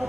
ขอ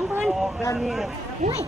งเพิ่นออกด้านนี้อุ้ย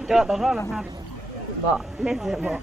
เจอตรงนั้นนะครับบ่เล่นเสือบอก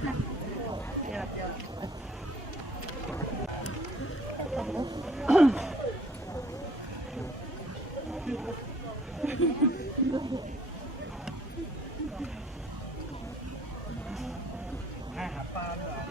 หาปลาด้วย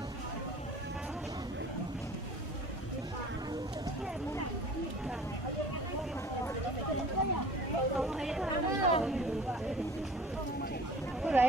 ผู้ใด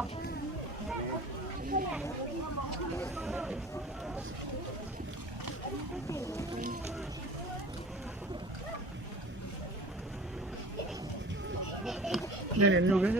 ผู้พึ่งบ่นี่เห็นอยู่นี่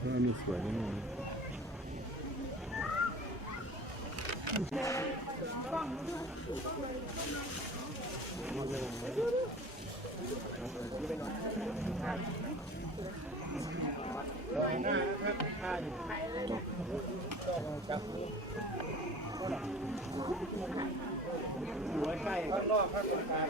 อันนี้สวยนี่ หัว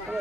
ขา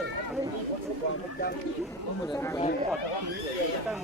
ข้าง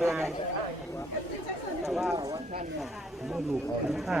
ท้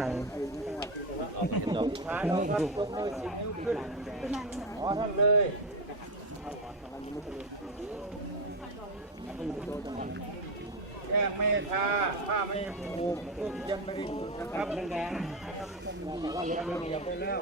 ายเราครับยกมือสี่นิ้วขึ้นขอท่านเลยแก้ไม่ทาผ้าไม่ผูกพวกยังไม่ได้นะครับแดงๆว่าลงเรือไปแล้ว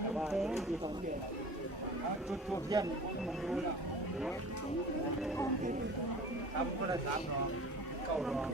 เอา จุดทูบเย็นมันรู้แล้วทำคนละสามรองเก้ารอง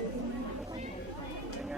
ยังไง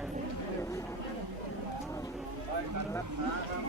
คอยกันรักษาครับ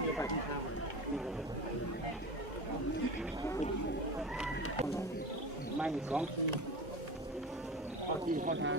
ไม่มีของเข้าที่เข้าทาง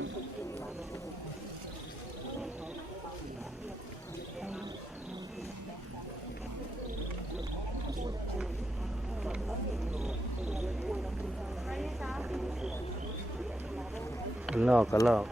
นลอกกันลอก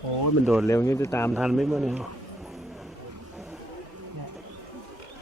โอ้ยมันโดดเร็วงี้จะตามทันไหมเมื่อนี้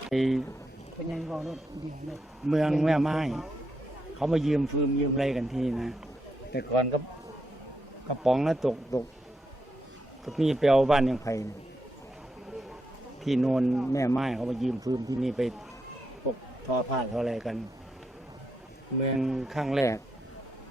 ไอเมืองแม่ไม้เขามายืมฟืมยืมอะไรกันที่นะ แต่ก่อนก็กระป๋องแล้วตกตกก็มีเปลวบ้านยังไผ่นะที่โนนแม่ไม้เขามายืมฟืมที่นี่ไปพวกทอผ้าทออะไรกัน เมืองข้างแรก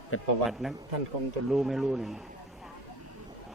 เป็นประวัตินะท่านคงจะรู้ไม่รู้เนี่ย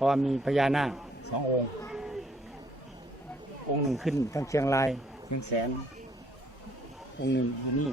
เพราะว่ามีพญานาคสององค์ องค์หนึ่งขึ้นทั้งเชียงรายเชียงแสน องค์หนึ่งอยู่นี่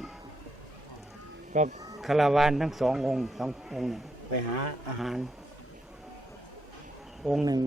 ก็คาราวานทั้งสององค์สององค์เนี่ยไปหาอาหาร องค์หนึ่ง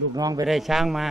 ลูกน้องไปได้ช้างมา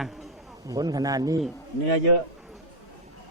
ขนขนาดนี้ เนื้อเยอะ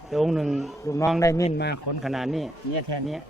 แต่องค์หนึ่งลูกน้องได้เม่นมาขนขนาดนี้เนื้อแค่เนี้ย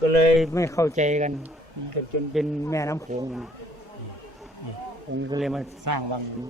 ก็เลยไม่เข้าใจกันกันจนเป็นแม่น้ำโขงนะ องค์นี้ก็เลยมาสร้างวังนี้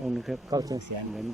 องค์นี้คือเข้าเชียงแสนเหมือน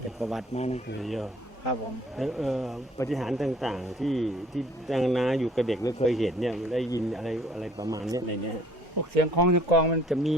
แต่ประวัติมานะเยอะครับผมแล้วเอ่อปฏิหารย์ต่างๆ ที่ที่ดังนาอยู่กับเด็กแล้วเคยเห็นเนี่ยได้ยินอะไรอะไรประมาณเนี้ยในเนี้ยพวกเสียงคล้องเสียงกลองมันจะมี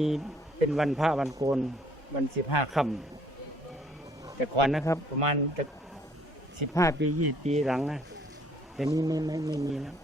เป็นวันพระวันโกนวันสิบห้าค่ำแต่ก่อนนะครับ ประมาณจะสิบห้าปียี่ปีหลังนะแต่นี้ไม่ไม่ไม่มีแล้ว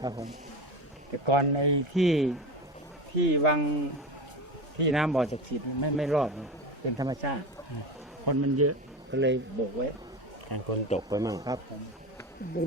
ครับผมแต่ก่อนในที่ ที่วังที่น้ำบ่อจักสิทธิ์ไม่ไม่รอดหรอกเป็นธรรมชาติคนมันเยอะก็เลยโบกไว้การคนตกไปมั่งครับผม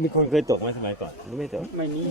มีคนเคยตกไหมสมัยก่อนหรือไม่ตกไม่มี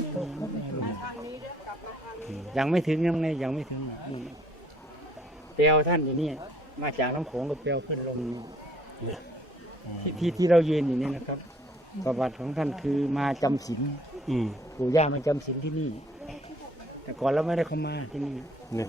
ยังไม่ถึงยังไงยังไม่ถึงนู่นเปลวท่านอยู่นี่มาจากน้ำโขงกับเปลวขึ้นลงนี่ที่ที่ที่เรายืนอยู่นี่นะครับ ประวัติของท่านคือมาจำศีลอืมปู่ย่ามาจำศีลที่นี่ แต่ก่อนเราไม่ได้เข้ามาที่นี่เนี่ย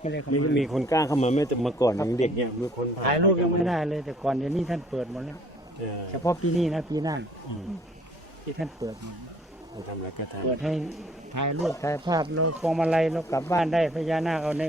ไม่ได้เข้ามีมามีคนกล้าเข้ามาไหม่แต่เมื่อก่อนยังเด็กเนี่ยมีคนถ่ายรูปยังไม่ได้เลยแต่ก่อนเดี๋ยวนี้ท่านเปิดหมดแล้วเออเฉพาะปีนี้นะปีหน้าอืมที่ท่านเปิดหมดเราทำอะไรก็ทำเปิดให้ถ่ายรูปถ่ายภาพเราพวงมาลัยเรากลับบ้านได้พญานาคเอาใน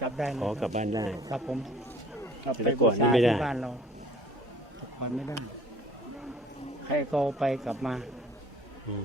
กลับได้นะขอกลับบ้านได้ ครับผมเอาแต่ไปก่บูอนนี่ชาไม่ได้ ที่บ้านเราแต่ก่อนไม่ได้ใครก็เอาไปกลับมา อืม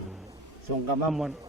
ส่งกลับมาหมดอืม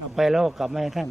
เอาไปแล้วก็กลับมาให้ท่าน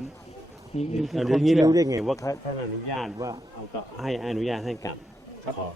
นี่นี่คือเอาคเดี๋ยววามนี้เชื่อรู้ได้ไงว่าเขาท่านอนุญาตว่าเอาก็ให้อนุญาตให้กลับครับขอ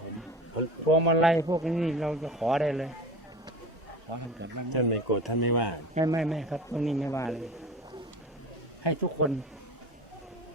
พวงมาลัยพวกนี้เราจะขอได้เลย ขอให้เกิดบ้างท่านไม่โกรธท่านไม่ว่าไม่ไม่ไม่ครับ ตรงนี้ไม่ว่าเลย ให้ทุกคน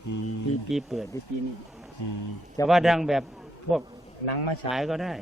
อืมปีปีเปิดที่ปีนี้ อืมจะว่าดังแบบพวกหนังมาฉายก็ได้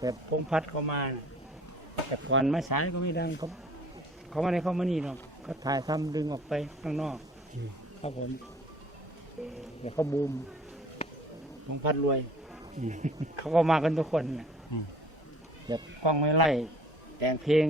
แบบพงพัดเข้ามา แต่ก่อนมาฉายก็ไม่ดังเขา เขาไม่ได้เข้ามานี่หรอกเขาถ่ายทำดึงออกไปข้างนอกอืมครับผมเดี๋ยวเขาบูมพงพัดรวยอืมเขาก็มากันทุกคนน่ะอืมแบบกล้องไม่ไล่ แต่งเพลง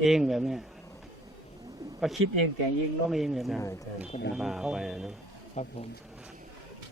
เองแบบเนี้ยก็คิดเองแต่งเองร้องเองแบบนี้ใช่ใช่คนเป็นดังป่าเขาไปอะเนอะครับผม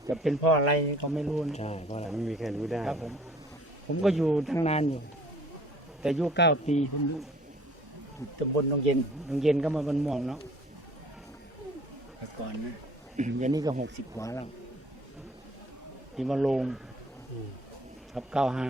จะเป็นเพ่ออะไรเขาไม่รู้นะใช่เพราะอะไรไม่มีใครรู้ได้ครับผม ผมก็อยู่ทั้งนานอยู่ แต่อายุเก้าปีผมอยู่อยู่ ตำบลดงเย็นดงเย็นก็มาบนม่วงเนาะแต่ก่อนนะเดี๋ยวนี้ก็หกสิบกว่าแล้วที่มาลงอืมครับเก้าห้า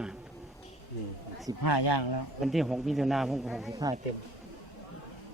อืมสิบห้าย่างแล้ววันที่หกมิถุนาผมก็หกสิบห้าเต็ม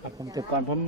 ครับผมแต่ก่อนผม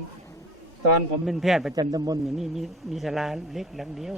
ตอนผมเป็นแพทย์ประจำตำบลอยู่นี่มีมีศาลาเล็กหลังเดียว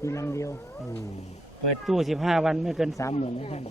มีหลังเดียวอืมเปิดตู้สิบห้าวันไม่เกินสามหมื่นนะท่านส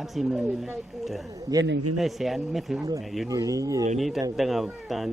ามสี่หมื่นนี่แหละแต่เดือนหนึ่งถึงได้แสนไม่ถึงด้วยเดี๋ยวนี้เดี๋ยวนี้ตั้งตั้งเอาตอน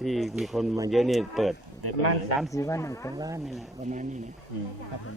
ที่มีคนมาเยอะเนี่ยเปิดได้ประมาณสามสี่วันถึงล้านนี่แหละประมาณนี้เนี่ยอืมครับผม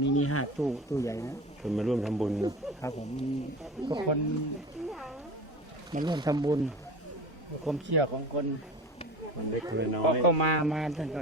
มีมีห้าตู้ตู้ใหญ่นะ คนมาร่วมทำบุญเนอะครับผมมีก็คนมาร่วมทำบุญความเชื่อของคนเล็กคนละน้อก็ยก็มามาท่านก็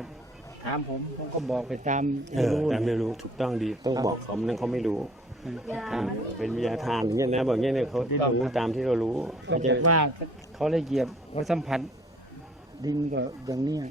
ถามผมผมก็บอกไปตามเออรู้ตามไม่รู้ถูกต้องดีต้องบอกเขาไม่งั้นเขาไม่รู้ถาม เป็นวิทยาทานอย่างเงี้ยนะบอกเงี้ยเนี่ยเขาที่รู้ตามที่เรารู้ก็จะว่าเขาลยเหยียบเขาสัมผัสดินก็อย่างเนี้ย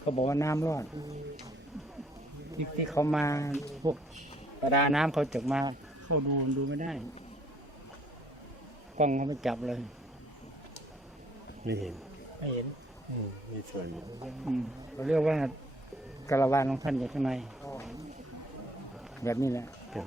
เขาบอกว่าน้ำรอดที่ที่เขามาพวกประดาน้ำเขาจะมา เข้าดูดูไม่ได้กล้องเขาไม่จับเลย ไม่เห็นไม่เห็น อืมมีส่วนอยู่อืมเขาเรียกว่ากระวานของท่านอยู่ข้างใน แบบนี้แหละ ครับ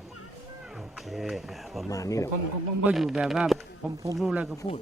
โอเคอะประมาณนี้แหละผมผมผมก็อยู่แบบว่า ผมผมรู้แล้วก็พูด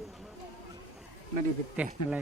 ไม่ได้ไปแต่งอะไร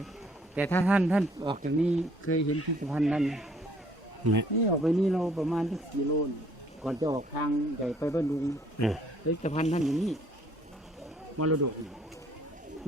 แต่ถ้าท่านท่านออกจากนี้เคยเห็นพิพิธภัณฑ์นั้นไหมไหมนี่ออกไปนี่เราประมาณสักสี่โลนก่อนจะออกทางใหญ่ไปบ้านดุงเออพิพิธภัณฑ์ท่านอยู่นี่มรดกนี่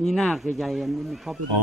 มีหน้าคใหญ่ๆอันนี้มีเข้าไปดูอ๋อ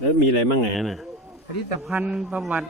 แล้วมีอะไรบ้างไงน่ะ พิพิธภัณฑ์ประวัติ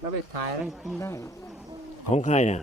เราไปถ่ายอะไรขึ้นได้ ของใครอะ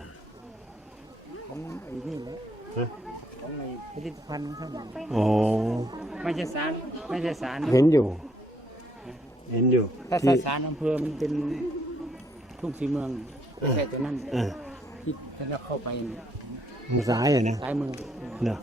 ของไอ้นี่แหละฮะของไอ้พิพิธภัณฑ์ของท่านอ๋อไม่ใช่สารไม่ใช่สารนะเห็นอยู่ เห็นอยู่ถ้าที่สารอำเภอมันเป็นทุ่งสีเมืองไม่ใช่ตัวนั้นเออที่จะเข้าไปเนี่ยมือซ้ายอะนะซ้ายมือ เนาะ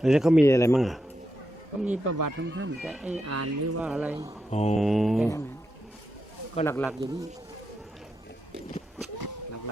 แล้วเขามีอะไรบ้างอะก็มีประวัติของท่านแต่ไอ้อ่านหรือว่าอะไรอ๋อ แค่นั้นนะก็หลักๆอยู่นี่หลั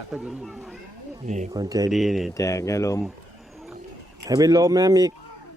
กๆก็อยู่นี่นี่คนใจดีนี่แจกยาลมใครเป็นลมนะมี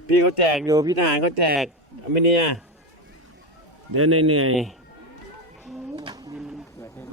พี่เขาแจกอยู่พี่ทหารเขาแจกเอาไม่เนี่ยเดินเหนื่อยนี่มันเกิดขึ้น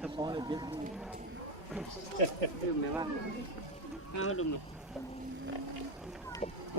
ถ้าพอเลยเย็บดื่มไหมว่าน้ำมาดื่มหน่อย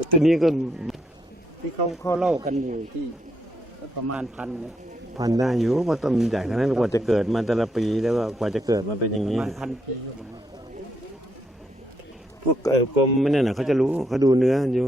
ๆตัวนี้ก็ที่เขาเขาเล่ากันอยู่ที่ประมาณพันเนี่ย พันได้อยู่เพราะต้นมันใหญ่ขนาดนั้นกว่าจะเกิดมาแต่ละปีแล้วก็กว่าจะเกิดมาเป็นอย่างประนี้มาณพันปีก็ผมว่าพวกเอ่อกรมไม่นั่นน่ะเขาจะรู้เขาดูเนื้ออยู่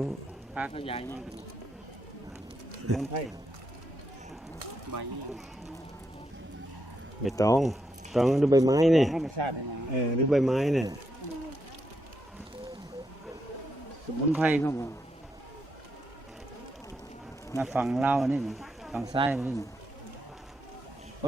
พาเขาย้ายเนี่ยกันสมุนไพรใบนี่ใบตองตองดูใบไม้เนี่ยธรรมชาติอะไรอย่างเออดูใบไม้เนี่ยสมุนไพรเขาบอกมาฝั่งเรานี่ฝั่งซ้ายนี่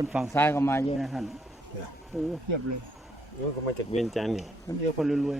คนฝั่งซ้ายก็มาเยอะนะท่านโอ้เพียบเลยรู้เขามาจากเวียงจันทร์นี่มันเยอะคนรวย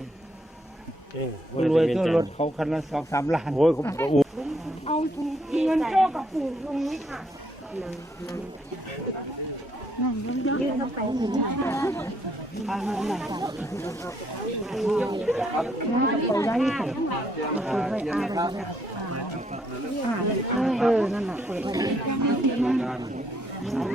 เอ้ยๆคนรวยก็รถเขาคันละสองสามล้านโอ้ยเขาโอ้เอาถุงเงินโจ้กับปู่ตรงนี้ค่ะยืนเข้าไปหนึ่งเออนั่นแหละเปิด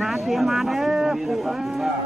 มาเสียมาเด้อปู่เอ้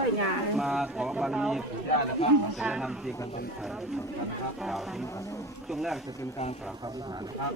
ยงานมาขอบารมีปู่ย่านะครับจะนะนำทีกันเป็นแผนนะครับกล่าวถึงกันช่วงแรกจะเป็นการกล่าวคำพิธานนะครับ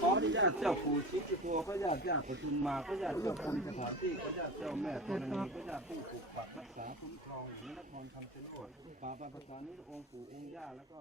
ขออนุญาตเจ้าปู่ชิติโกขออนุญาตญาติปทุมมาขออนุญาตเจ้าคุณสถานที่ขออนุญาตเจ้าแม่ธรณีขออนุญาตผู้ปกปักรักษาคุ้มครองอยู่ในนครคำชะโนดป่าประสานนี้องค์ปู่องค์ย่าแล้วก็